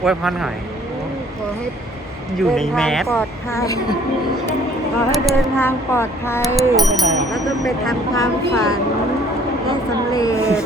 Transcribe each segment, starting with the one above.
อวยพรหน่อย ขอให้อยู่ในแมเดิสทางปลอดภัยขอให้เดินทางปลอดภัย แล้วก็ไปทำความฝันให้สำเร็จ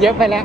เยอะไปแล้ว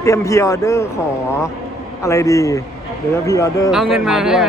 เตรียมพรีออเดอร์ขออะไรดีหรือว่าพรีออเดอร์เอาเงินมาด้วย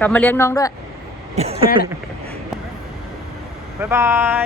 กลับมาเลี้ยงน้องด้วย บ๊ายบาย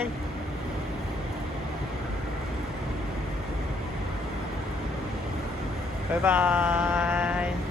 บ๊า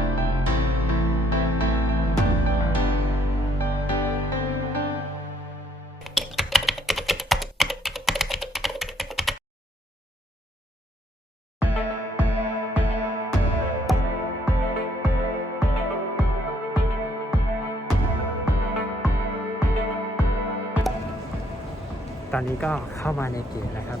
อนนี้ก็เข้ามาในเกมนะครับ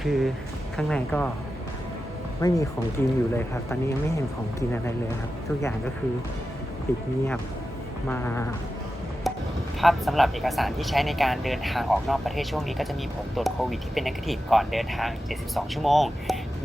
คือข้างในก็ไม่มีของกินอยู่เลยครับ ตอนนี้ยังไม่เห็นของกินอะไรเลยครับ ทุกอย่างก็คือปิดเงียบมาครับสำหรับเอกสารที่ใช้ในการเดินทางออกนอกประเทศช่วงนี้ก็จะมีผลตรวจโควิดที่เป็นน a t i v e ก่อนเดินทาง 72 ชั่วโมง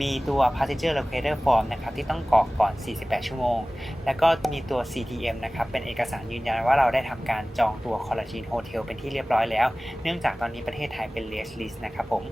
มีตัว passenger locator form นะครับที่ต้องกรอกก่อน 48 ชั่วโมง แล้วก็มีตัว CTM นะครับเป็นเอกสารยืนยันว่าเราได้ทำการจองตัว Collagen hotel เป็นที่เรียบร้อยแล้ว เนื่องจากตอนนี้ประเทศไทยเป็น red list นะครับผม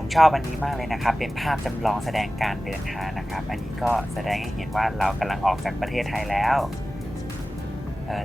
ผมชอบอันนี้มากเลยนะครับ เป็นภาพจำลองแสดงการเดินทางนะครับ อันนี้ก็แสดงให้เห็นว่าเรากำลังออกจากประเทศไทยแล้ว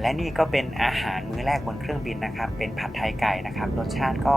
และนี่ก็เป็นอาหารมื้อแรกบนเครื่องบินนะครับ เป็นผัดไทยไก่นะครับ รสชาติก็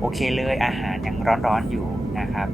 โอเคเลย อาหารยังร้อนๆอยู่นะครับ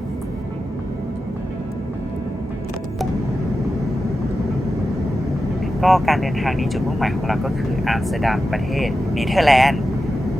ก็การเดินทางนี้จุดมุ่งหมายของเราก็คืออัมสเตอร์ดัมประเทศเนเธอร์แลนด์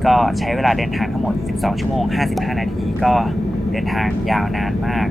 ก็ใช้เวลาเดินทางทั้งหมด 12 ชั่วโมง 55 นาทีก็ เดินทางยาวนานมาก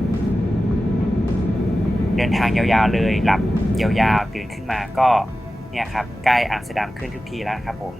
เดินทางยาวๆเลยหลับยาวๆตื่นขึ้นมาก็เนี่ยครับใกล้อัมสเตอร์ดัมขึ้นทุกทีแล้วครับผม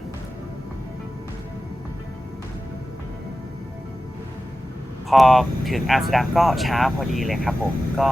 พอถึงอัมสเตอร์ดัมก็เช้าพอดีเลยครับผมก็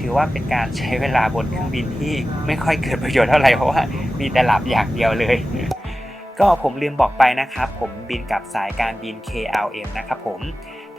ถือว่าเป็นการใช้เวลาบนเครื่องบินที่ไม่ค่อยเกิดประโยชน์เท่าไหร่เพราะว่ามีแต่หลับอย่างเดียวเลย ก็ผมลืมบอกไปนะครับ ผมบินกับสายการบิน KLM นะครับผม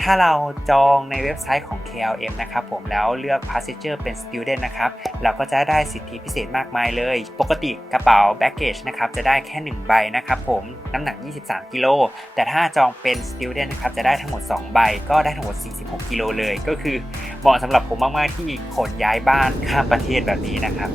ถ้าเราจองในเว็บไซต์ของ KLM นะครับผมแล้วเลือก Passenger เป็น Student นะครับเราก็จะได้สิทธิพิเศษมากมายเลย ปกติกระเป๋า Baggage นะครับจะได้แค่ 1 ใบนะครับผมน้ำหนัก 23 กิโลแต่ถ้าจองเป็น Student นะครับจะได้ทั้งหมด 2 ใบ ก็ได้ทั้งหมด 46 กิโลเลย ก็คือเหมาะสำหรับผมมาก ๆ ที่ขนย้ายบ้านข้ามประเทศแบบนี้นะครับ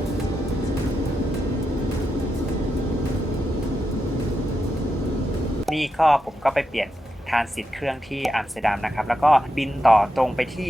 นี่ก็ผมก็ไปเปลี่ยน ทานสิตเครื่องที่อัมสเตอร์ดัมนะครับ แล้วก็บินต่อตรงไปที่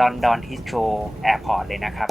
ลอนดอนฮิสโตรแอร์พอร์ตเลยนะครับ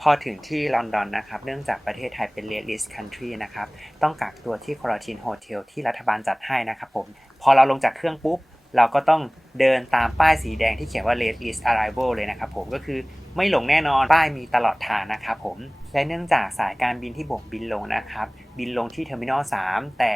พอถึงที่ลอนดอนนะครับ เนื่องจากประเทศไทยเป็น Red List Country นะครับ ต้องกักตัวที่ Quarantine Hotel ที่รัฐบาลจัดให้นะครับผม พอเราลงจากเครื่องปุ๊บ เราก็ต้องเดินตามป้ายสีแดงที่เขียนว่า Red List Arrival เลยนะครับผม ก็คือไม่หลงแน่นอน ป้ายมีตลอดทางนะครับผม และเนื่องจากสายการบินที่บ่งบินลงนะครับ บินลงที่ Terminal 3แต่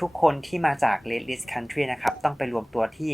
ทุกคนที่มาจาก Red List Country นะครับ ต้องไปรวมตัวที่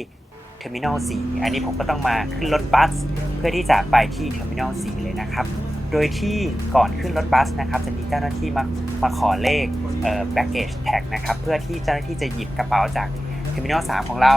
Terminal 4 อันนี้ผมก็ต้องมาขึ้นรถบัส เพื่อที่จะไปที่ Terminal 4 เลยนะครับ โดยที่ก่อนขึ้นรถบัสนะครับ จะมีเจ้าหน้าที่มามาขอเลขเอ่อ baggage tag นะครับ เพื่อที่เจ้าหน้าที่จะหยิบกระเป๋าจาก Terminal 3 ของเรา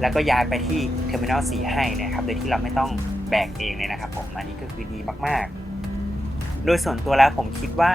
แล้วก็ย้ายไปที่ Terminal 4 ให้นะครับ โดยที่เราไม่ต้องแบกเองเลยนะครับผม อันนี้ก็คือดีมาก ๆ โดยส่วนตัวแล้วผมคิดว่า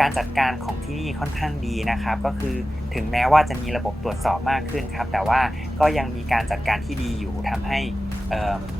การจัดการของที่นี่ค่อนข้างดีนะครับ ก็คือถึงแม้ว่าจะมีระบบตรวจสอบมากขึ้นครับ แต่ว่าก็ยังมีการจัดการที่ดีอยู่ทำให้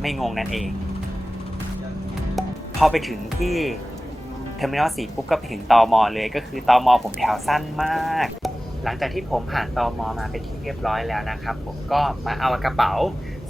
ไม่งงนั่นเอง พอไปถึงที่เทอร์มินอลสี่ปุ๊บก็ไปถึงตอมอเลยก็คือตอมอผมแถวสั้นมาก หลังจากที่ผมผ่านตอมอมาเป็นที่เรียบร้อยแล้วนะครับ ผมก็มาเอากระเป๋า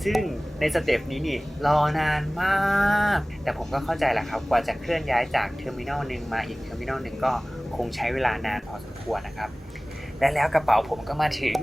ซึ่งในสเต็ปนี้นี่รอนานมาก แต่ผมก็เข้าใจแหละครับกว่าจะเคลื่อนย้ายจากเทอร์มินอลหนึ่งมาอีกเทอร์มินอลหนึ่งก็คงใช้เวลานานพอสมควรนะครับ และแล้วกระเป๋าผมก็มาถึง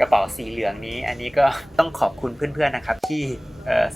กระเป๋าสีเหลืองนี้ อันนี้ก็ต้องขอบคุณเพื่อนๆนะครับ ที่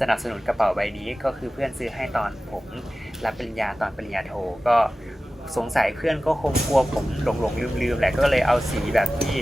สนับสนุนกระเป๋าใบนี้ก็คือเพื่อนซื้อให้ตอนผมรับปริญญาตอนปริญญาโทก็ สงสัยเพื่อนก็คงกลัวผมหลงหลงลืมลืมแหละก็เลยเอาสีแบบที่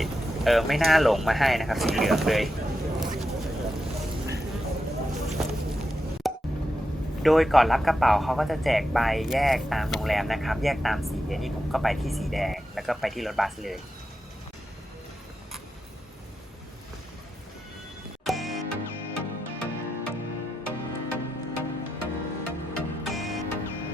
เออไม่น่าหลงมาให้นะครับ สีเหลืองเลย โดยก่อนรับกระเป๋าเขาก็จะแจกใบแยกตามโรงแรมนะครับ แยกตามสีอันนี้ผมก็ไปที่สีแดง แล้วก็ไปที่รถบัสเลย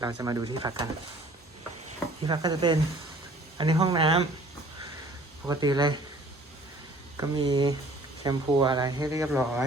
เราจะมาดูที่พักกัน ที่พักก็จะเป็น อันนี้ห้องน้ำปกติเลย ก็มีแชมพูอะไรให้เรียบร้อย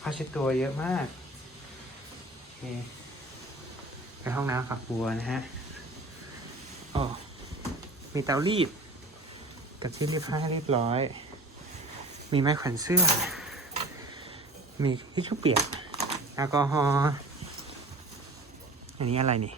ผ้าเช็ดตัวเยอะมากโอเคไปห้องน้ำฝักบัวนะฮะอ๋อมีเตารีดกับที่รีดผ้าให้เรียบร้อย มีไม้แขวนเสื้อ มีทิชชู่เปียกแอลกอฮอล์ อันนี้อะไรนี่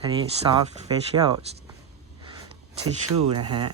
อันนี้ soft facial tissue นะฮะ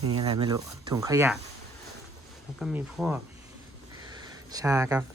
นี่อะไรไม่รู้ ถุงขยะ แล้วก็มีพวก ชากาแฟ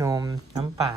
นม น้ำเปล่า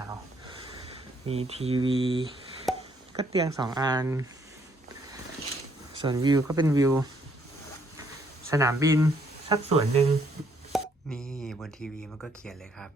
มีทีวี ก็เตียงสองอัน ส่วนวิวก็เป็นวิว สนามบินสักส่วนหนึ่งนี่บนทีวีมันก็เขียนเลยครับ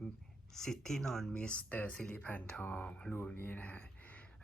สิทธินอนมิสเตอร์สิริพันธ์ทองรูนี้นะฮะ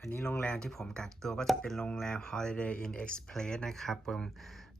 อันนี้โรงแรมที่ผมกักตัวก็จะเป็นโรงแรม Holiday Inn Express นะครับ ตรง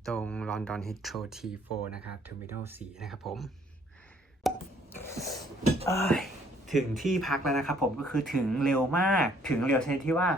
ตรง London Heathrow T4 นะครับ Terminal 4 นะครับผมถึงที่พักแล้วนะครับผมก็คือถึงเร็วมากถึงเร็วชนิดที่ว่า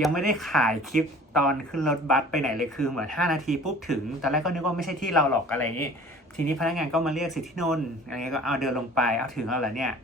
ยังไม่ได้ขายคลิปตอนขึ้นรถบัสไปไหนเลยคือเหมือน 5 นาทีปุ๊บถึง ตอนแรกก็นึกว่าไม่ใช่ที่เราหรอกอะไรอย่างนี้ ทีนี้พนักงานก็มาเรียกสิทธินนท์อะไรเงี้ยก็เอาเดินลงไปเอาถึงแล้วเหรอเนี่ย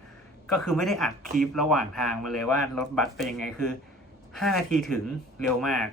ก็คือไม่ได้อัดคลิประหว่างทางมาเลยว่ารถบัสเป็นยังไงคือ 5 นาทีถึงเร็วมาก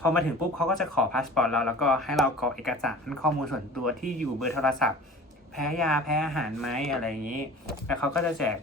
พอมาถึงปุ๊บเขาก็จะขอพาสปอร์ตเราแล้วก็ให้เรากรอกเอกสารข้อมูลส่วนตัวที่อยู่เบอร์โทรศัพท์ แพ้ยาแพ้อาหารไหมอะไรอย่างนี้ แล้วเขาก็จะแจก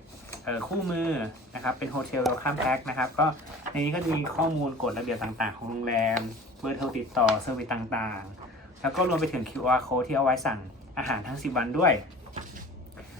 คู่มือนะครับเป็นโฮเทลเวลคัมแพ็คนะครับก็ในนี้ก็จะมีข้อมูลกฎระเบียบต่างๆ ของโรงแรมเบอร์โทรติดต่อเซอร์วิสต่างๆ แล้วก็รวมไปถึง QR code ที่เอาไว้สั่งอาหารทั้ง 10 วันด้วย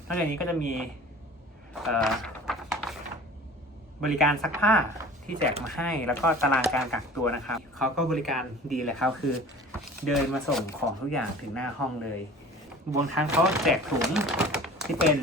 นอกจากนี้ก็จะมี บริการซักผ้าที่แจกมาให้ แล้วก็ตารางการกักตัวนะครับเขาก็บริการดีเลยครับคือ เดินมาส่งของทุกอย่างถึงหน้าห้องเลยบางครั้งเขาแจกถุงที่เป็น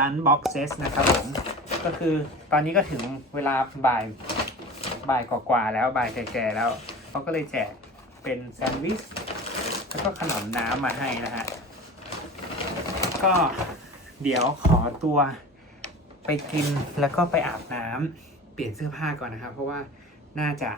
ลันบ็อกเซสนะครับผมก็คือตอนนี้ก็ถึงเวลาบ่ายบ่ายกว่าแล้วบ่ายแก่ๆแล้วเขาก็เลยแจกเป็นแซนด์วิชแล้วก็ขนมน้ำมาให้นะฮะก็ เดี๋ยวขอตัวไปกินแล้วก็ไปอาบน้ำเปลี่ยนเสื้อผ้าก่อนนะครับ เพราะว่าน่าจะ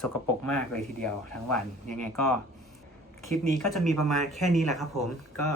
สกปรกมากเลยทีเดียวทั้งวัน ยังไงก็คลิปนี้ก็จะมีประมาณแค่นี้แหละครับผมก็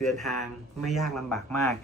เดินทางไม่ยากลำบากมาก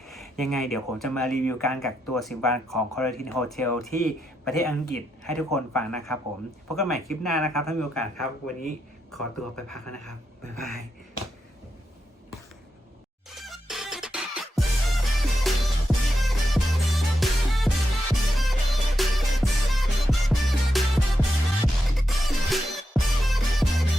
ยังไงเดี๋ยวผมจะมารีวิวการกักตัว10วันของ Quarantine Hotel ที่ประเทศอังกฤษให้ทุกคนฟังนะครับผมพบกันใหม่คลิปหน้านะครับ ถ้ามีโอกาสครับ วันนี้ขอตัวไปพักแล้วนะครับ บ๊ายบาย